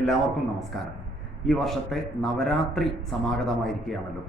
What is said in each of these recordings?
എല്ലാവർക്കും നമസ്കാരം. ഈ വർഷത്തെ നവരാത്രി സമാഗതമായിരിക്കുകയാണല്ലോ.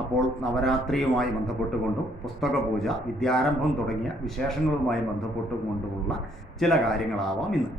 അപ്പോൾ നവരാത്രിയുമായി ബന്ധപ്പെട്ടുകൊണ്ടും പുസ്തകപൂജ വിദ്യാരംഭം തുടങ്ങിയ വിശേഷങ്ങളുമായി ബന്ധപ്പെട്ടുകൊണ്ടുമുള്ള ചില കാര്യങ്ങളാവാം ഇന്ന്.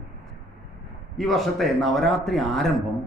ഈ വർഷത്തെ നവരാത്രി ആരംഭം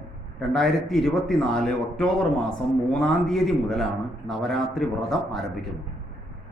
രണ്ടായിരത്തി ഇരുപത്തിനാല് ഒക്ടോബർ മാസം മൂന്നാം തീയതി മുതലാണ് നവരാത്രി വ്രതം ആരംഭിക്കുന്നത്.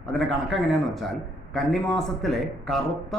അതിന്റെ കണക്ക് എങ്ങനെയാണെന്ന് വെച്ചാൽ കന്നിമാസത്തിലെ കറുത്ത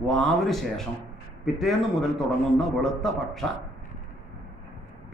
വാവിന് ശേഷം പിറ്റേന്ന് മുതൽ തുടങ്ങുന്ന വെളുത്ത പക്ഷ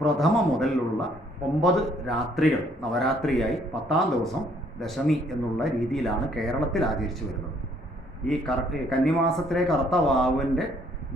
പ്രഥമ മുതലുള്ള ഒമ്പത് രാത്രികൾ നവരാത്രിയായി പത്താം ദിവസം ദശമി എന്നുള്ള രീതിയിലാണ് കേരളത്തിൽ ആചരിച്ചു വരുന്നത്. ഈ കന്നിമാസത്തിലെ കറുത്ത വാവിന്റെ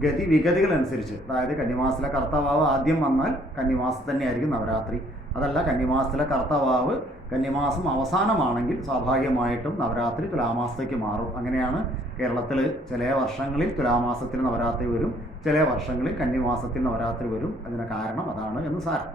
ഗതി വിഗതികളനുസരിച്ച് അതായത് കന്നിമാസത്തിലെ കറുത്ത വാവ് ആദ്യം വന്നാൽ കന്നിമാസം തന്നെയായിരിക്കും നവരാത്രി. അതല്ല കന്നിമാസത്തിലെ കർത്തവാവ് കന്നിമാസം അവസാനമാണെങ്കിൽ സ്വാഭാവികമായിട്ടും നവരാത്രി തുലാമാസത്തേക്ക് മാറും. അങ്ങനെയാണ് കേരളത്തിൽ ചില വർഷങ്ങളിൽ തുലാമാസത്തിൽ നവരാത്രി വരും ചില വർഷങ്ങളിൽ കന്നിമാസത്തിൽ നവരാത്രി വരും. അതിന് കാരണം അതാണ് എന്ന് സാരം.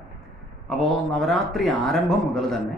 അപ്പോൾ നവരാത്രി ആരംഭം മുതൽ തന്നെ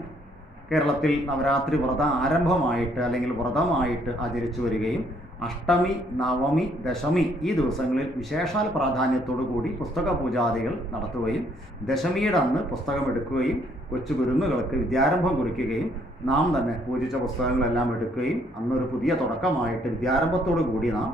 കേരളത്തിൽ നവരാത്രി വ്രത ആരംഭമായിട്ട് അല്ലെങ്കിൽ വ്രതമായിട്ട് ആചരിച്ചു വരികയും അഷ്ടമി നവമി ദശമി ഈ ദിവസങ്ങളിൽ വിശേഷാൽ പ്രാധാന്യത്തോടു കൂടി പുസ്തക പൂജാദികൾ നടത്തുകയും ദശമിയുടെ അന്ന് പുസ്തകം എടുക്കുകയും കൊച്ചു കുരുന്നുകൾക്ക് വിദ്യാരംഭം കുറിക്കുകയും നാം തന്നെ പൂജിച്ച പുസ്തകങ്ങളെല്ലാം എടുക്കുകയും അന്നൊരു പുതിയ തുടക്കമായിട്ട് വിദ്യാരംഭത്തോടു കൂടി നാം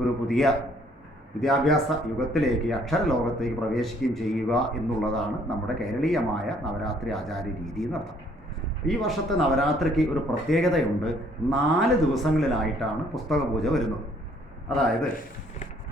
ഒരു പുതിയ വിദ്യാഭ്യാസ യുഗത്തിലേക്ക് അക്ഷരലോകത്തേക്ക് പ്രവേശിക്കുകയും ചെയ്യുക എന്നുള്ളതാണ് നമ്മുടെ കേരളീയമായ നവരാത്രി ആചാര രീതി എന്നർത്ഥം. ഈ വർഷത്തെ നവരാത്രിക്ക് ഒരു പ്രത്യേകതയുണ്ട്. നാല് ദിവസങ്ങളിലായിട്ടാണ് പുസ്തക പൂജ വരുന്നത്. അതായത്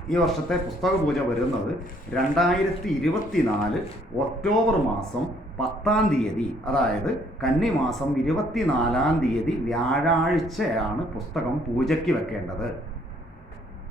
ഈ വർഷത്തെ പുസ്തക പൂജ വരുന്നത് രണ്ടായിരത്തി ഇരുപത്തി നാല് ഒക്ടോബർ മാസം പത്താം തീയതി അതായത് കന്നി കന്നിമാസം ഇരുപത്തിനാലാം തീയതി വ്യാഴാഴ്ചയാണ് പുസ്തകം പൂജയ്ക്ക് വെക്കേണ്ടത്.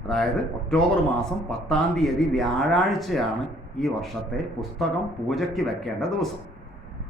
അതായത് ഒക്ടോബർ മാസം പത്താം തീയതി വ്യാഴാഴ്ചയാണ് ഈ വർഷത്തെ പുസ്തകം പൂജയ്ക്ക് വെക്കേണ്ട ദിവസം.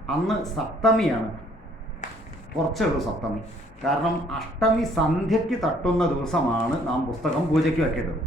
അന്ന് സപ്തമിയാണ് കുറച്ചുള്ളൂ സപ്തമി. കാരണം അഷ്ടമി സന്ധ്യയ്ക്ക് തട്ടുന്ന ദിവസമാണ് നാം പുസ്തകം പൂജയ്ക്ക് വെക്കേണ്ടത്.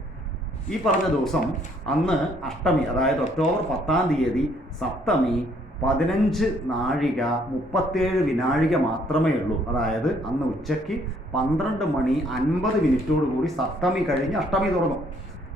ഈ പറഞ്ഞ ദിവസം അന്ന് അഷ്ടമി അതായത് ഒക്ടോബർ പത്താം തീയതി സപ്തമി പതിനഞ്ച് നാഴിക മുപ്പത്തേഴ് വിനാഴിക മാത്രമേ ഉള്ളൂ. അതായത് അന്ന് ഉച്ചയ്ക്ക് പന്ത്രണ്ട് മണി അൻപത് മിനിറ്റോട് കൂടി സപ്തമി കഴിഞ്ഞ് അഷ്ടമി തുടങ്ങും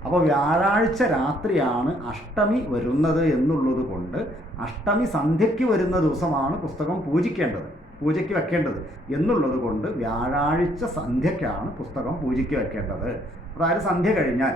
അപ്പോൾ വ്യാഴാഴ്ച രാത്രിയാണ് അഷ്ടമി വരുന്നത് എന്നുള്ളത് കൊണ്ട് അഷ്ടമി സന്ധ്യയ്ക്ക് വരുന്ന ദിവസമാണ് പുസ്തകം പൂജിക്കേണ്ടത്. പൂജയ്ക്ക് വെക്കേണ്ടത്. എന്നുള്ളത് കൊണ്ട് വ്യാഴാഴ്ച സന്ധ്യയ്ക്കാണ് പുസ്തകം പൂജയ്ക്ക് വെക്കേണ്ടത്. അതായത് സന്ധ്യ കഴിഞ്ഞാൽ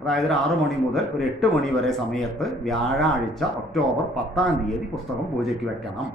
അതായത് ഒരു ആറു മണി മുതൽ ഒരു എട്ട് മണി വരെ സമയത്ത് വ്യാഴാഴ്ച ഒക്ടോബർ പത്താം തീയതി പുസ്തകം പൂജയ്ക്ക് വെക്കണം.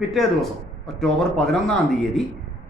പിറ്റേ ദിവസം ഒക്ടോബർ പതിനൊന്നാം തീയതി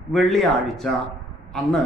വെള്ളിയാഴ്ച. അന്ന്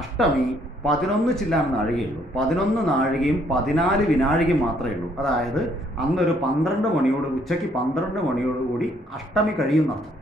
അഷ്ടമി പതിനൊന്ന് ചില്ലാൻ നാഴികയുള്ളൂ പതിനൊന്ന് നാഴികയും പതിനാല് വിനാഴികയും മാത്രമേ ഉള്ളൂ. അതായത് അന്നൊരു പന്ത്രണ്ട് മണിയോട് ഉച്ചയ്ക്ക് പന്ത്രണ്ട് മണിയോടുകൂടി അഷ്ടമി കഴിയുന്നർത്ഥം.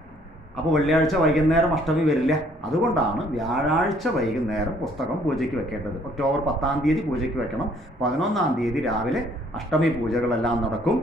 അപ്പോൾ വെള്ളിയാഴ്ച വൈകുന്നേരം അഷ്ടമി വരില്ല. അതുകൊണ്ടാണ് വ്യാഴാഴ്ച വൈകുന്നേരം പുസ്തകം പൂജയ്ക്ക് വെക്കേണ്ടത്. ഒക്ടോബർ പത്താം തീയതി പൂജയ്ക്ക് വെക്കണം. പതിനൊന്നാം തീയതി രാവിലെ അഷ്ടമി പൂജകളെല്ലാം നടക്കും.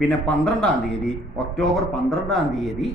പിന്നെ പന്ത്രണ്ടാം തീയതി ഒക്ടോബർ പന്ത്രണ്ടാം തീയതി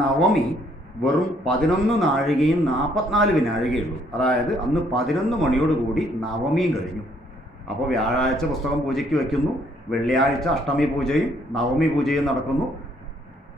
നവമി വെറും പതിനൊന്ന് നാഴികയും നാൽപ്പത്തിനാല് വിനാഴികയുള്ളൂ അതായത് അന്ന് പതിനൊന്ന് മണിയോടുകൂടി നവമിയും കഴിഞ്ഞു. അപ്പോൾ വ്യാഴാഴ്ച പുസ്തകം പൂജയ്ക്ക് വയ്ക്കുന്നു വെള്ളിയാഴ്ച അഷ്ടമി പൂജയും നവമി പൂജയും നടക്കുന്നു.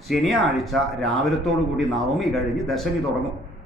ശനിയാഴ്ച രാവിലത്തോടു കൂടി നവമി കഴിഞ്ഞ് ദശമി തുടങ്ങും.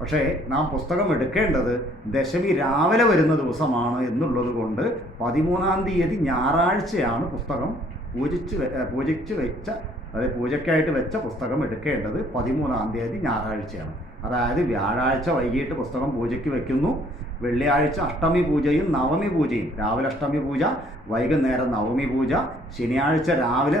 പക്ഷേ നാം പുസ്തകം എടുക്കേണ്ടത് ദശമി രാവിലെ വരുന്ന ദിവസമാണ് എന്നുള്ളത് കൊണ്ട് പതിമൂന്നാം തീയതി ഞായറാഴ്ചയാണ് പുസ്തകം പൂജിച്ച് പൂജിച്ച് വെച്ച അതായത് പൂജയ്ക്കായിട്ട് വെച്ച പുസ്തകം എടുക്കേണ്ടത് പതിമൂന്നാം തീയതി ഞായറാഴ്ചയാണ്. അതായത് വ്യാഴാഴ്ച വൈകിട്ട് പുസ്തകം പൂജയ്ക്ക് വയ്ക്കുന്നു വെള്ളിയാഴ്ച അഷ്ടമി പൂജയും നവമി പൂജയും. രാവിലെ അഷ്ടമി പൂജ വൈകുന്നേരം നവമി പൂജ ശനിയാഴ്ച രാവിലെ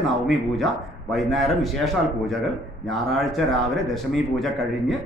നവമി പൂജ വൈകുന്നേരം വിശേഷാൽ പൂജകൾ. ഞായറാഴ്ച രാവിലെ ദശമി പൂജ കഴിഞ്ഞ്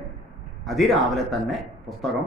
അതിരാവിലെ തന്നെ പുസ്തകം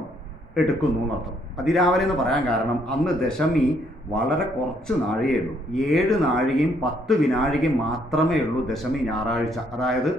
എടുക്കുന്നു എന്നർത്ഥം. അതിരാവിലെ എന്ന് പറയാൻ കാരണം അന്ന് ദശമി വളരെ കുറച്ച് നാഴികയേ ഉള്ളൂ. ഏഴ് നാഴികയും പത്ത് വിനാഴികയും മാത്രമേ ഉള്ളൂ ദശമി ഞായറാഴ്ച. അതായത്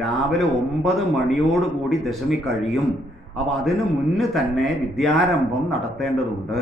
രാവിലെ ഒമ്പത് മണിയോടുകൂടി ദശമി കഴിയും. അപ്പോൾ അതിനു മുന്ന് തന്നെ വിദ്യാരംഭം നടത്തേണ്ടതുണ്ട്.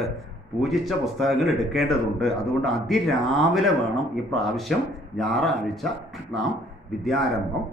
പൂജിച്ച പുസ്തകങ്ങൾ എടുക്കേണ്ടതുണ്ട്. അതുകൊണ്ട് അതിരാവിലെ വേണം ഈ പ്രാവശ്യം ഞായറാഴ്ച നാം വിദ്യാരംഭം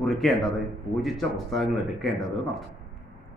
കുറിക്കേണ്ടത് പൂജിച്ച പുസ്തകങ്ങൾ എടുക്കേണ്ടത് എന്നർത്ഥം.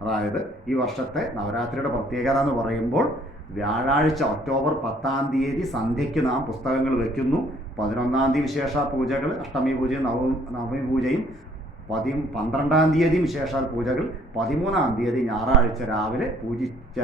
അതായത് ഈ വർഷത്തെ നവരാത്രിയുടെ പ്രത്യേകത എന്ന് പറയുമ്പോൾ വ്യാഴാഴ്ച ഒക്ടോബർ പത്താം തീയതി സന്ധ്യയ്ക്ക് നാം പുസ്തകങ്ങൾ വയ്ക്കുന്നു പതിനൊന്നാം തീയതി വിശേഷ പൂജകൾ അഷ്ടമി പൂജയും നവ നവമി പൂജയും പതി പന്ത്രണ്ടാം തീയതി വിശേഷാൽ പൂജകൾ പതിമൂന്നാം തീയതി ഞായറാഴ്ച രാവിലെ പൂജിച്ച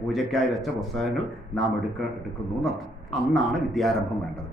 പൂജയ്ക്കായി വെച്ച പുസ്തകങ്ങൾ നാം എടുക്ക എടുക്കുന്നു എന്നർത്ഥം. അന്നാണ് വിദ്യാരംഭം വേണ്ടത്.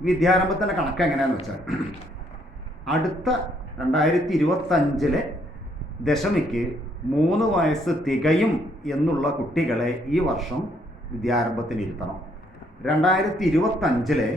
വിദ്യാരംഭത്തിന്റെ കണക്ക് എങ്ങനെയാന്ന് വെച്ചാൽ അടുത്ത രണ്ടായിരത്തി ഇരുപത്തഞ്ചിലെ ദശമിക്ക് മൂന്ന് വയസ്സ് തികയും എന്നുള്ള കുട്ടികളെ ഈ വർഷം വിദ്യാരംഭത്തിന് ഇരുത്തണം രണ്ടായിരത്തി ഇരുപത്തഞ്ചിലെ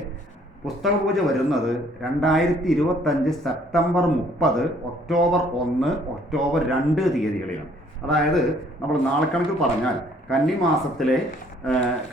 പുസ്തക പൂജ വരുന്നത് രണ്ടായിരത്തി ഇരുപത്തഞ്ച് സെപ്റ്റംബർ മുപ്പത് ഒക്ടോബർ ഒന്ന് ഒക്ടോബർ രണ്ട് തീയതികളിലാണ്. അതായത് നമ്മൾ നാളക്കണക്ക് പറഞ്ഞാൽ കന്നിമാസത്തിലെ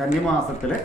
കന്നിമാസത്തിലെ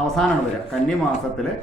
അവസാനമാണ് വരിക. കന്നിമാസത്തിലെ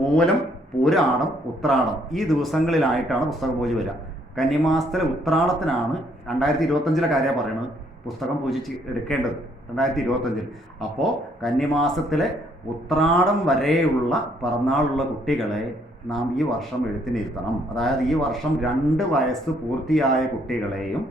മൂലം പൂരാടം ഉത്രാടം ഈ ദിവസങ്ങളിലായിട്ടാണ് പുസ്തകം പൂജ വരിക കന്നിമാസത്തിലെ ഉത്രാടത്തിനാണ് രണ്ടായിരത്തി ഇരുപത്തഞ്ചിലെ കാര്യമാണ് പറയുന്നത് പുസ്തകം പൂജിച്ച് എടുക്കേണ്ടത്. രണ്ടായിരത്തി ഇരുപത്തഞ്ചിൽ അപ്പോൾ കന്നിമാസത്തിലെ ഉത്രാടം വരെയുള്ള പിറന്നാളുള്ള കുട്ടികളെ നാം ഈ വർഷം എഴുത്തിനിരുത്തണം. അതായത് ഈ വർഷം രണ്ട് വയസ്സ് പൂർത്തിയായ കുട്ടികളെയും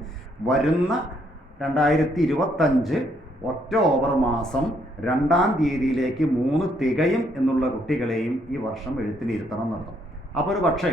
വരുന്ന രണ്ടായിരത്തി ഇരുപത്തഞ്ച് ഒക്ടോബർ മാസം രണ്ടാം തീയതിയിലേക്ക് മൂന്ന് തികയും എന്നുള്ള കുട്ടികളെയും ഈ വർഷം എഴുത്തിനിരുത്തണം എന്നർത്ഥം അപ്പോൾ ഒരു പക്ഷേ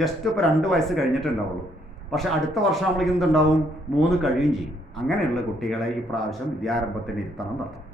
ജസ്റ്റ് ഇപ്പോൾ രണ്ട് വയസ്സ് കഴിഞ്ഞിട്ടുണ്ടാവുള്ളൂ. പക്ഷേ അടുത്ത വർഷം ആകുമ്പോഴേക്കും എന്തുണ്ടാവും? മൂന്ന് കഴിയും ചെയ്യും. അങ്ങനെയുള്ള കുട്ടികളെ ഈ പ്രാവശ്യം വിദ്യാരംഭത്തിന് ഇരുത്തണം എന്നർത്ഥം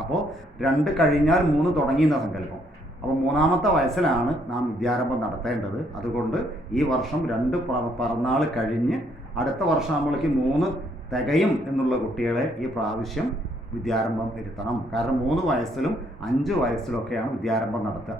അപ്പോൾ രണ്ട് കഴിഞ്ഞാൽ മൂന്ന് തുടങ്ങി എന്ന സങ്കല്പം. അപ്പോൾ മൂന്നാമത്തെ വയസ്സിലാണ് നാം വിദ്യാരംഭം നടത്തേണ്ടത്. അതുകൊണ്ട് ഈ വർഷം രണ്ട് പിറന്നാൾ കഴിഞ്ഞ് അടുത്ത വർഷം ആകുമ്പോഴേക്ക് മൂന്ന് തികയും എന്നുള്ള കുട്ടികളെ ഈ പ്രാവശ്യം വിദ്യാരംഭം ഇരുത്തണം. കാരണം മൂന്ന് വയസ്സിലും അഞ്ച് വയസ്സിലൊക്കെയാണ് വിദ്യാരംഭം നടത്തുക.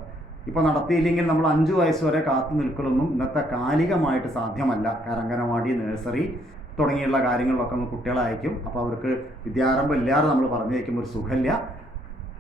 ഇപ്പോൾ നടത്തിയില്ലെങ്കിൽ നമ്മൾ അഞ്ച് വയസ്സ് വരെ കാത്തു നിൽക്കലൊന്നും ഇന്നത്തെ കാലികമായിട്ട് സാധ്യമല്ല. കരങ്കനവാടി നഴ്സറി തുടങ്ങിയുള്ള കാര്യങ്ങളിലൊക്കെ നമ്മൾ കുട്ടികളെ അപ്പോൾ അവർക്ക് വിദ്യാരംഭം ഇല്ലാതെ നമ്മൾ പറഞ്ഞു വയ്ക്കുമ്പോൾ ഒരു സുഖമില്ല.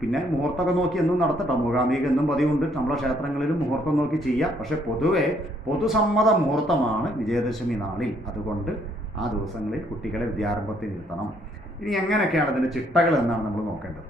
പിന്നെ മുഹൂർത്തമൊക്കെ നോക്കി എന്നും നടത്തട്ടോ മൂകാംബിക എന്നും പതിവുണ്ട്. നമ്മുടെ ക്ഷേത്രങ്ങളിലും മുഹൂർത്തം നോക്കി ചെയ്യാം. പക്ഷേ പൊതുവെ പൊതുസമ്മത മുഹൂർത്തമാണ് വിജയദശമി നാളിൽ. അതുകൊണ്ട് ആ ദിവസങ്ങളിൽ കുട്ടികളെ വിദ്യാരംഭത്തിൽ ഇരുത്തണം. ഇനി എങ്ങനെയൊക്കെയാണ് അതിന്റെ ചിട്ടകൾ എന്നാണ് നമ്മൾ നോക്കേണ്ടത്.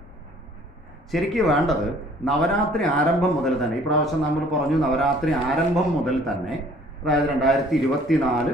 ശരിക്കും വേണ്ടത് നവരാത്രി ആരംഭം മുതൽ തന്നെ ഈ പ്രാവശ്യം നമ്മൾ പറഞ്ഞു നവരാത്രി ആരംഭം മുതൽ തന്നെ അതായത് രണ്ടായിരത്തി ഇരുപത്തി നാല്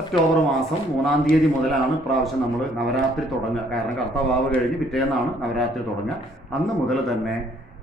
ഒക്ടോബർ മാസം മൂന്നാം തീയതി മുതലാണ് ഇപ്രാവശ്യം നമ്മൾ നവരാത്രി തുടങ്ങുക. കാരണം കർത്തവാവ് കഴിഞ്ഞ് പിറ്റേന്നാണ് നവരാത്രി തുടങ്ങുക. അന്ന് മുതൽ തന്നെ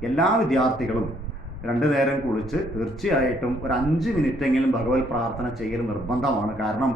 എല്ലാ വിദ്യാർത്ഥികളും രണ്ടു നേരം കുളിച്ച് തീർച്ചയായിട്ടും ഒരു അഞ്ച് മിനിറ്റെങ്കിലും ഭഗവത് പ്രാർത്ഥന ചെയ്യൽ നിർബന്ധമാണ്. കാരണം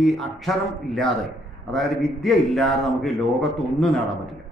ഈ അക്ഷരം ഇല്ലാതെ അതായത് വിദ്യ ഇല്ലാതെ നമുക്ക് ലോകത്തൊന്നും നേടാൻ പറ്റില്ല.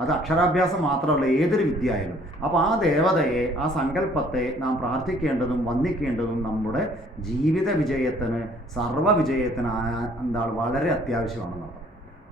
അത് അക്ഷരാഭ്യാസം മാത്രമല്ല ഏതൊരു വിദ്യ ആയാലും അപ്പോൾ ആ ദേവതയെ ആ സങ്കല്പത്തെ നാം പ്രാർത്ഥിക്കേണ്ടതും വന്ദിക്കേണ്ടതും നമ്മുടെ ജീവിത വിജയത്തിന് സർവ എന്താണ് വളരെ അത്യാവശ്യമാണെന്നുള്ളത്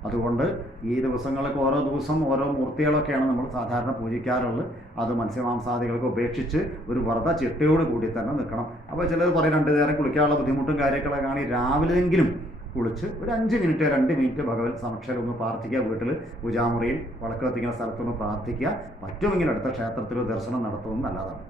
അതുകൊണ്ട് ഈ ദിവസങ്ങളൊക്കെ ഓരോ ദിവസം ഓരോ മൂർത്തികളൊക്കെയാണ് നമ്മൾ സാധാരണ പൂജിക്കാറുള്ളത്. അത് മത്സ്യമാംസാദികൾക്ക് ഉപേക്ഷിച്ച് ഒരു വ്രത ചിട്ടയോട് കൂടി തന്നെ നിൽക്കണം. അപ്പോൾ ചിലർ പറയും രണ്ട് നേരം കുളിക്കാനുള്ള ബുദ്ധിമുട്ടും കാര്യങ്ങളൊക്കെ ആണെങ്കിൽ രാവിലെയെങ്കിലും കുളിച്ച് ഒരു അഞ്ച് മിനിറ്റ് രണ്ട് മിനിറ്റ് ഭഗവത് സമക്ഷരം ഒന്ന് പ്രാർത്ഥിക്കുക. വീട്ടിൽ പൂജാമുറിയിൽ വളക്ക് കത്തിക്കുന്ന സ്ഥലത്തൊന്ന് പ്രാർത്ഥിക്കുക. പറ്റുമെങ്കിൽ അടുത്ത ക്ഷേത്രത്തിൽ ദർശനം നടത്തുന്നത് നല്ലതാണ്.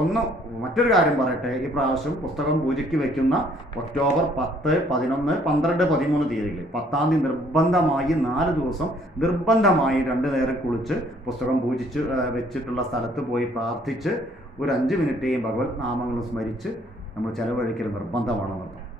ഒന്ന് മറ്റൊരു കാര്യം പറയട്ടെ. ഈ പ്രാവശ്യം പുസ്തകം പൂജയ്ക്ക് വയ്ക്കുന്ന ഒക്ടോബർ പത്ത് പതിനൊന്ന് പന്ത്രണ്ട് പതിമൂന്ന് തീയതികൾ പത്താം തീയതി നിർബന്ധമായി നാല് ദിവസം നിർബന്ധമായി രണ്ട് നേരം കുളിച്ച് പുസ്തകം പൂജിച്ച് വെച്ചിട്ടുള്ള സ്ഥലത്ത് പോയി പ്രാർത്ഥിച്ച് ഒരു അഞ്ച് മിനിറ്റേയും ഭഗവത് നാമങ്ങൾ സ്മരിച്ച് നമ്മൾ ചെലവഴിക്കൽ നിർബന്ധമാണെന്നർത്ഥം.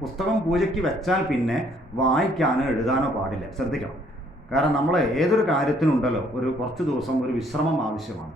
പുസ്തകം പൂജയ്ക്ക് വെച്ചാൽ പിന്നെ വായിക്കാനോ എഴുതാനോ പാടില്ല. ശ്രദ്ധിക്കണം. കാരണം നമ്മൾ ഏതൊരു കാര്യത്തിനുണ്ടല്ലോ ഒരു കുറച്ച് ദിവസം ഒരു വിശ്രമം ആവശ്യമാണ്.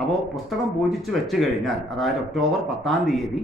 അപ്പോൾ പുസ്തകം പൂജിച്ച് വെച്ച് കഴിഞ്ഞാൽ അതായത് ഒക്ടോബർ പത്താം തീയതി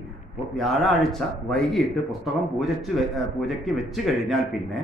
വ്യാഴാഴ്ച വൈകിട്ട് പുസ്തകം പൂജിച്ച് പൂജയ്ക്ക് വെച്ച് കഴിഞ്ഞാൽ പിന്നെ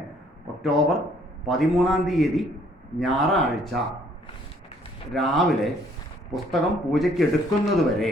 ഒക്ടോബർ പതിമൂന്നാം തീയതി ഞായറാഴ്ച രാവിലെ പുസ്തകം പൂജയ്ക്ക് എടുക്കുന്നത് വരെ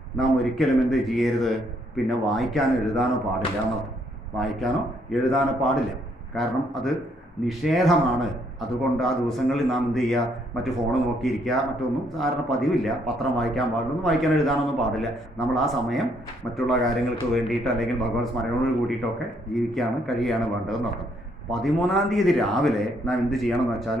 നാം ഒരിക്കലും എന്ത് ചെയ്യരുത്? പിന്നെ വായിക്കാനോ എഴുതാനോ പാടില്ല എന്നർത്ഥം. വായിക്കാനോ എഴുതാനോ പാടില്ല. കാരണം അത് നിഷേധമാണ്. അതുകൊണ്ട് ആ ദിവസങ്ങളിൽ നാം എന്ത് ചെയ്യുക? മറ്റു ഫോൺ നോക്കിയിരിക്കുക. മറ്റൊന്നും സാധാരണ പതിവില്ല. പത്രം വായിക്കാൻ പാടില്ല. ഒന്നും വായിക്കാൻ എഴുതാനൊന്നും പാടില്ല. നമ്മൾ ആ സമയം മറ്റുള്ള കാര്യങ്ങൾക്ക് വേണ്ടിയിട്ട് അല്ലെങ്കിൽ ഭഗവത് സ്മരണയോട് കൂടിയിട്ടൊക്കെ ജീവിക്കുകയാണ് കഴിയുകയാണ് വേണ്ടതെന്നർത്ഥം പതിമൂന്നാം തീയതി രാവിലെ നാം എന്ത് ചെയ്യണം എന്ന് വെച്ചാൽ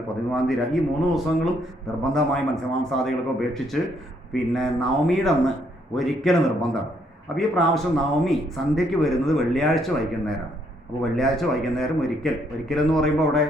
പതിമൂന്നാം തീയതി ഈ മൂന്ന് ദിവസങ്ങളും നിർബന്ധമായി മത്സ്യമാംസാദികളൊക്കെ ഉപേക്ഷിച്ച് പിന്നെ നവമിയുടെ അന്ന് ഒരിക്കലും നിർബന്ധമാണ് അപ്പോൾ ഈ പ്രാവശ്യം നവമി സന്ധ്യയ്ക്ക് വരുന്നത് വെള്ളിയാഴ്ച വൈകുന്നേരമാണ്. അപ്പോൾ വെള്ളിയാഴ്ച വൈകുന്നേരം ഒരിക്കൽ എന്ന് പറയുമ്പോൾ അവിടെ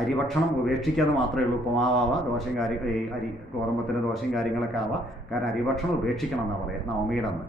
അരിഭക്ഷണം ഉപേക്ഷിക്കാതെ മാത്രമേ ഉള്ളൂ. ഉപ്പമാവാവാ ദോശയും കാര്യം ഈ അരി ഗോതമ്പത്തിന്റെ ദോശയും കാര്യങ്ങളൊക്കെ ആവാം. കാരണം അരിഭക്ഷണം ഉപേക്ഷിക്കണം എന്നാണ് പറയുക നവമിയുടെ അന്ന്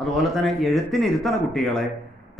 അതുപോലെ തന്നെ എഴുത്തിനിരുത്തണ കുട്ടികളെ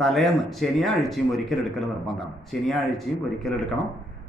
തലേന്ന് ശനിയാഴ്ചയും ഒരിക്കലെടുക്കൽ നിർബന്ധമാണ്. ശനിയാഴ്ചയും ഒരിക്കലെടുക്കണം.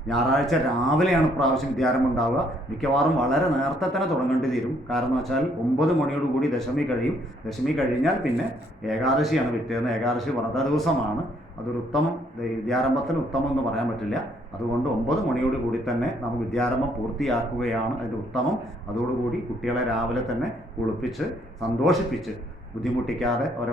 ഞായറാഴ്ച രാവിലെയാണ് പ്രാവശ്യം വിദ്യാരംഭം ഉണ്ടാവുക. മിക്കവാറും വളരെ നേരത്തെ തന്നെ തുടങ്ങേണ്ടി തീരും. കാരണം വെച്ചാൽ ഒമ്പത് മണിയോടുകൂടി ദശമി കഴിയും. ദശമി കഴിഞ്ഞാൽ പിന്നെ ഏകാദശിയാണ് പിറ്റേന്ന്. ഏകാദശി വ്രത ദിവസമാണ്. അതൊരു ഉത്തമം. വിദ്യാരംഭത്തിന് ഉത്തമം എന്ന് പറയാൻ പറ്റില്ല. അതുകൊണ്ട് ഒമ്പത് മണിയോട് കൂടി തന്നെ നമുക്ക് വിദ്യാരംഭം പൂർത്തിയാക്കുകയാണ് അതിന്റെ ഉത്തമം. അതോടുകൂടി കുട്ടികളെ രാവിലെ തന്നെ കുളിപ്പിച്ച് സന്തോഷിപ്പിച്ച് ബുദ്ധിമുട്ടിക്കാതെ അവരെ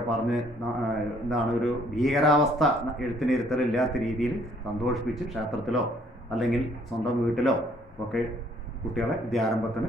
പറഞ്ഞ് എന്താണ് ഒരു ഭീകരാവസ്ഥ എഴുത്തിനിരുത്തലില്ലാത്ത രീതിയിൽ സന്തോഷിപ്പിച്ച് ക്ഷേത്രത്തിലോ അല്ലെങ്കിൽ സ്വന്തം വീട്ടിലോ ഒക്കെ കുട്ടികളെ വിദ്യാരംഭത്തിന്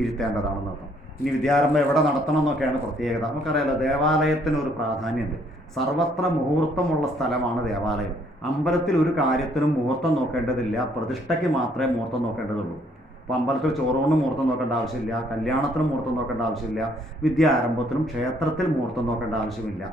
ഇരുത്തേണ്ടതാണെന്ന് അർത്ഥം. ഇനി വിദ്യാരംഭം എവിടെ നടത്തണം എന്നൊക്കെയാണ് പ്രത്യേകത. നമുക്കറിയാലോ ദേവാലയത്തിന് ഒരു പ്രാധാന്യമുണ്ട്. സർവത്ര മുഹൂർത്തമുള്ള സ്ഥലമാണ് ദേവാലയം. അമ്പലത്തിൽ ഒരു കാര്യത്തിനും മുഹൂർത്തം നോക്കേണ്ടതില്ല. പ്രതിഷ്ഠയ്ക്ക് മാത്രമേ മുഹൂർത്തം നോക്കേണ്ടതുള്ളൂ. അപ്പോൾ അമ്പലത്തിൽ ചോറോണിന് മുഹൂർത്തം നോക്കേണ്ട ആവശ്യമില്ല. കല്യാണത്തിനും മുഹൂർത്തം നോക്കേണ്ട ആവശ്യമില്ല. വിദ്യാരംഭത്തിനും ക്ഷേത്രത്തിൽ മുഹൂർത്തം നോക്കേണ്ട ആവശ്യമില്ല.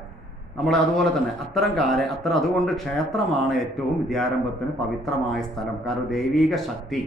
നമ്മൾ അതുപോലെ തന്നെ അത്തരം കാര്യം അത്ര അതുകൊണ്ട് ക്ഷേത്രമാണ് ഏറ്റവും വിദ്യാരംഭത്തിന് പവിത്രമായ സ്ഥലം. കാരണം ദൈവീക ശക്തി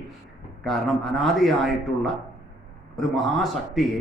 കാരണം അനാദിയായിട്ടുള്ള ഒരു മഹാശക്തിയെ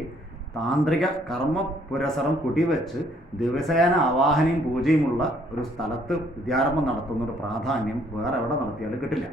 താന്ത്രിക കർമ്മ പുരസരം കുടിവെച്ച് ദിവസേന ആവാഹനയും പൂജയുമുള്ള ഒരു സ്ഥലത്ത് വിദ്യാരംഭം നടത്തുന്ന ഒരു പ്രാധാന്യം വേറെ എവിടെ നടത്തിയാലും കിട്ടില്ല.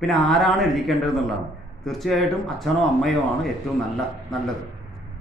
പിന്നെ ആരാണ് എഴുതിക്കേണ്ടതെന്നുള്ളതാണ്. തീർച്ചയായിട്ടും അച്ഛനോ അമ്മയോ ആണ് ഏറ്റവും നല്ല നല്ലത്.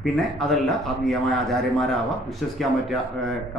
പിന്നെ അതല്ല ആത്മീയമായ ആചാര്യന്മാരാവാം വിശ്വസിക്കാൻ പറ്റിയ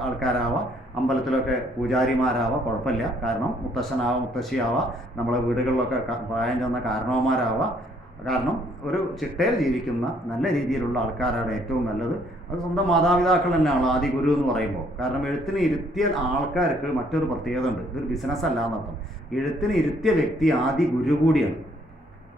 ആൾക്കാരാവാം അമ്പലത്തിലൊക്കെ പൂജാരിമാരാവാം കുഴപ്പമില്ല. കാരണം മുത്തശ്ശനാവാം മുത്തശ്ശിയാവാം നമ്മളെ വീടുകളിലൊക്കെ പ്രായം ചെന്ന കാരണവന്മാരാവാം. കാരണം ഒരു ചിട്ടയിൽ ജീവിക്കുന്ന നല്ല രീതിയിലുള്ള ആൾക്കാരാണ് ഏറ്റവും നല്ലത്. അത് സ്വന്തം മാതാപിതാക്കൾ തന്നെയാണ് ആദ്യ ഗുരു എന്ന് പറയുമ്പോൾ. കാരണം എഴുത്തിന് ഇരുത്തിയ ആൾക്കാർക്ക് മറ്റൊരു പ്രത്യേകത ഉണ്ട്. ഇതൊരു ബിസിനസ് അല്ല എന്നർത്ഥം. എഴുത്തിന് ഇരുത്തിയ വ്യക്തി ആദ്യ ഗുരു കൂടിയാണ്.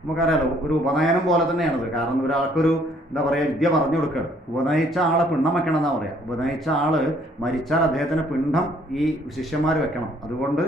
നമുക്കറിയാലോ ഒരു ഉപനയനം പോലെ തന്നെയാണത്. കാരണം ഒരാൾക്കൊരു എന്താ പറയുക വിദ്യ പറഞ്ഞു കൊടുക്കുകയാണ് ഉപനയിച്ച ആളെ പിണ്ഡം വെക്കണം എന്നാ പറയുക ഉപനയിച്ച ആൾ മരിച്ചാൽ അദ്ദേഹത്തിന് പിണ്ഡം ഈ ശിഷ്യന്മാർ വെക്കണം. അതുകൊണ്ട്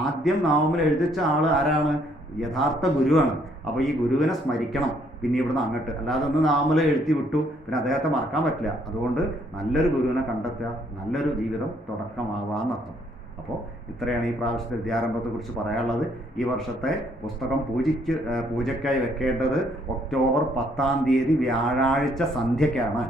ആദ്യം നാമത്തിൽ എഴുതിച്ച ആൾ ആരാണ്? യഥാർത്ഥ ഗുരുവാണ്. അപ്പോൾ ഈ ഗുരുവിനെ സ്മരിക്കണം. പിന്നെ ഇവിടുന്ന് അങ്ങോട്ട്. അല്ലാതെ ഒന്ന് നാമല എഴുതി വിട്ടു പിന്നെ അദ്ദേഹത്തെ മറക്കാൻ പറ്റില്ല. അതുകൊണ്ട് നല്ലൊരു ഗുരുവിനെ കണ്ടെത്തുക നല്ലൊരു ജീവിതം തുടക്കമാവാന്നർത്ഥം. അപ്പോൾ ഇത്രയാണ് ഈ പ്രാവശ്യത്തെ വിദ്യാരംഭത്തെക്കുറിച്ച് പറയാനുള്ളത്. ഈ വർഷത്തെ പുസ്തകം പൂജയ്ക്ക് പൂജയ്ക്കായി വെക്കേണ്ടത് ഒക്ടോബർ പത്താം തീയതി വ്യാഴാഴ്ച സന്ധ്യയ്ക്കാണ്.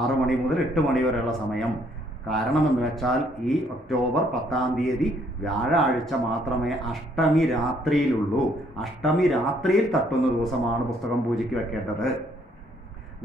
ആറു മണി മുതൽ എട്ട് മണി വരെയുള്ള സമയം. കാരണമെന്ന് വെച്ചാൽ ഈ ഒക്ടോബർ പത്താം തീയതി വ്യാഴാഴ്ച മാത്രമേ അഷ്ടമി രാത്രിയിലുള്ളൂ. അഷ്ടമി രാത്രിയിൽ തട്ടുന്ന ദിവസമാണ് പുസ്തകം പൂജയ്ക്ക് വെക്കേണ്ടത്.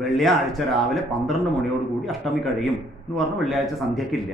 വെള്ളിയാഴ്ച രാവിലെ പന്ത്രണ്ട് മണിയോടുകൂടി അഷ്ടമി കഴിയും എന്ന് പറഞ്ഞ് വെള്ളിയാഴ്ച സന്ധ്യയ്ക്കില്ല.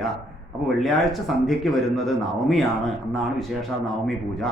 അപ്പോൾ വെള്ളിയാഴ്ച സന്ധ്യയ്ക്ക് വരുന്നത് നവമിയാണ് അന്നാണ് വിശേഷ നവമി പൂജ.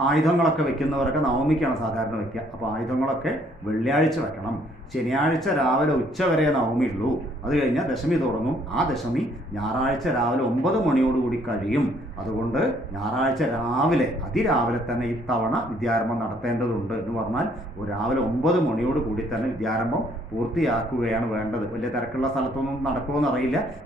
ആയുധങ്ങളൊക്കെ വെക്കുന്നവരൊക്കെ നവമിക്കാണ് സാധാരണ വെക്കുക. അപ്പോൾ ആയുധങ്ങളൊക്കെ വെള്ളിയാഴ്ച വെക്കണം. ശനിയാഴ്ച രാവിലെ ഉച്ച വരെ നവമി ഉള്ളൂ. അത് കഴിഞ്ഞാൽ ദശമി തുടങ്ങും. ആ ദശമി ഞായറാഴ്ച രാവിലെ ഒമ്പത് മണിയോടുകൂടി കഴിയും. അതുകൊണ്ട് ഞായറാഴ്ച രാവിലെ അതിരാവിലെ തന്നെ ഈ ഇത്തവണ വിദ്യാരംഭം നടത്തേണ്ടതുണ്ട് എന്ന് പറഞ്ഞാൽ രാവിലെ ഒമ്പത് മണിയോട് കൂടി തന്നെ വിദ്യാരംഭം പൂർത്തിയാക്കുകയാണ് വേണ്ടത്. വലിയ തിരക്കുള്ള സ്ഥലത്തൊന്നും നടക്കുമെന്ന് അറിയില്ല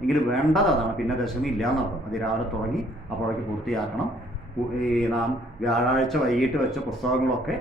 എങ്കിലും വേണ്ടത് അതാണ്. പിന്നെ ദശമി ഇല്ല എന്നർത്ഥം അതിരാവിലെ തുടങ്ങി അപ്പോഴേക്ക് പൂർത്തിയാക്കണം. ഈ നാം വ്യാഴാഴ്ച വൈകിട്ട് വെച്ച പുസ്തകങ്ങളൊക്കെ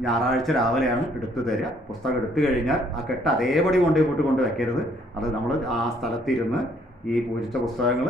ഞായറാഴ്ച രാവിലെയാണ് എടുത്തു തരിക. പുസ്തകം എടുത്തു കഴിഞ്ഞാൽ ആ കെട്ട് അതേപടി കൊണ്ട് പോയിട്ട് കൊണ്ട് വെക്കരുത്. അത് നമ്മൾ ആ സ്ഥലത്തിരുന്ന് ഈ പൂജിച്ച പുസ്തകങ്ങൾ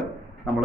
നമ്മൾ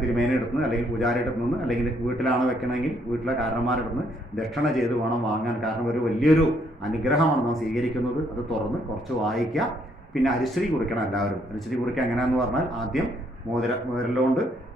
തിരുമേനി എടുത്തുനിന്ന് അല്ലെങ്കിൽ പൂജാരി എടുത്തുനിന്ന് അല്ലെങ്കിൽ വീട്ടിലാണ് വെക്കണമെങ്കിൽ വീട്ടിലെ കാരണന്മാരെടുത്ത് ദക്ഷിണ ചെയ്ത് വേണം വാങ്ങാൻ. കാരണം ഒരു വലിയൊരു അനുഗ്രഹമാണ് നാം സ്വീകരിക്കുന്നത്. അത് തുറന്ന് കുറച്ച് വായിക്കുക. പിന്നെ അരിശ്രീ കുറിക്കണം എല്ലാവരും. അരിശ്രീ കുറിക്കുക എങ്ങനെയാണെന്ന് പറഞ്ഞാൽ ആദ്യം മോതിര മോതിരലുകൊണ്ട്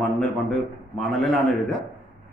മണ്ണ് പണ്ട് മണലിലാണ് എഴുതുക.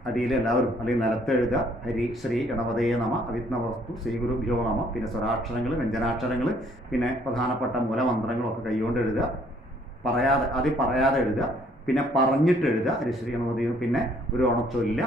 അടിയിൽ എല്ലാവരും അല്ലെങ്കിൽ നിലത്ത് എഴുതുക. ഹരി ശ്രീ ഗണപതയെ നമ. അവിഘ്നവസ്തു ശ്രീ ഗുരുഭ്യോ നമ. പിന്നെ സ്വരാക്ഷരങ്ങൾ വ്യഞ്ജനാക്ഷരങ്ങൾ പിന്നെ പ്രധാനപ്പെട്ട മൂലമന്ത്രങ്ങളൊക്കെ കൈകൊണ്ട് എഴുതുക. പറയാതെ ആദ്യം പറയാതെ എഴുതുക. പിന്നെ പറഞ്ഞിട്ട് എഴുതുക. ഹരിശ്രീ ഗണപതി പിന്നെ ഒരു ഉണച്ചൊല്ല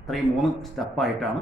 ഇത്രയും മൂന്ന് സ്റ്റെപ്പായിട്ടാണ്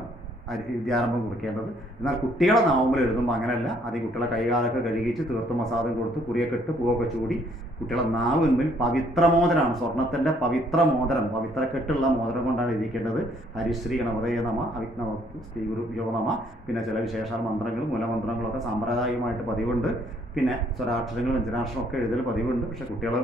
വിദ്യാരംഭം കുറിക്കേണ്ടത്. എന്നാൽ കുട്ടികളെ നാവുമ്പോൾ എഴുതുമ്പോൾ അങ്ങനെയല്ല. ആദ്യം കുട്ടികളെ കൈകാലൊക്കെ കഴുകിച്ച് തീർത്ത് മസാദം കൊടുത്ത് കുറിയൊക്കെ ഇട്ട് പൂവൊക്കെ ചൂടി കുട്ടികളെ നാവിന്മേൽ പവിത്ര മോതിരമാണ് സ്വർണത്തിന്റെ പവിത്ര മോതിരം പവിത്രക്കെട്ടുള്ള മോദനം കൊണ്ടാണ് എഴുതിക്കേണ്ടത് ഹരിശ്രീ ഗണപതയ നമ അവിഘ്നവസ്തു ശ്രീ ഗുരുഭ്യോ നമ. പിന്നെ ചില വിശേഷ മന്ത്രങ്ങളും മൂലമന്ത്രങ്ങളൊക്കെ സാമ്പ്രദായികമായിട്ട് പതിവുണ്ട്. പിന്നെ സ്വരാക്ഷരങ്ങളും വ്യഞ്ജനാക്ഷരം ഒക്കെ എഴുതൽ പതിവുണ്ട്. പക്ഷെ കുട്ടികൾ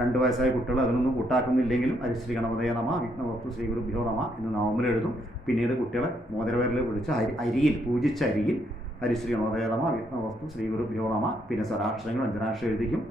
രണ്ട് വയസ്സായ കുട്ടികൾ അതിനൊന്നും കൂട്ടാക്കുന്നില്ലെങ്കിലും ഹരിശ്രീ ഗണപതയ നമ അവിഘ്നവസ്തു ശ്രീ ഗുരുഭ്യോ നമ എന്ന് നവമ്പിൽ എഴുതും. പിന്നീട് കുട്ടികളെ മോതിരവരിൽ വിളിച്ച് അരി അരിയിൽ പൂജിച്ച അരിയിൽ ഹരിശ്രീ ഗണപതയ നമ അവിഘ്നവസ്തു ശ്രീ ഗുരുഭ്യോ നമ. പിന്നെ സ്വരാക്ഷരങ്ങൾ വ്യഞ്ജനാക്ഷരം എഴുതിക്കും.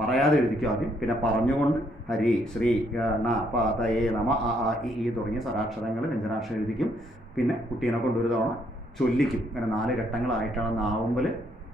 പറയാതെ എഴുതിക്കും ആദ്യം. പിന്നെ പറഞ്ഞുകൊണ്ട് ഹരി ശ്രീ ഗണ ഗണപതയേ നമ അ ആ ഇ ഈ തുടങ്ങിയ സ്വരാക്ഷരങ്ങൾ വ്യഞ്ജനാക്ഷരം എഴുതിക്കും. പിന്നെ കുട്ടീനെ കൊണ്ട് ഒരു തവണ ചൊല്ലിക്കും. അങ്ങനെ നാല് ഘട്ടങ്ങളായിട്ടാണ് നാവുമ്പൽ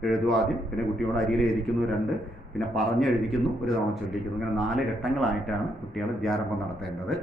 എഴുതുക ആദ്യം. പിന്നെ കുട്ടിയോട് അരിയിൽ എഴുതിക്കുന്നു രണ്ട്. പിന്നെ പറഞ്ഞ് എഴുതിക്കുന്നു ഒരു തവണ ചൊല്ലിക്കുന്നു. ഇങ്ങനെ നാല് ഘട്ടങ്ങളായിട്ടാണ് കുട്ടികൾ വിദ്യാരംഭം നടത്തേണ്ടത്.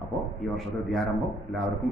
അപ്പോൾ ഈ വർഷത്തെ വിദ്യാരംഭം എല്ലാവർക്കും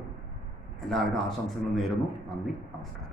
എല്ലാവിധ ആശംസകളും നേരുന്നു. നന്ദി നമസ്കാരം.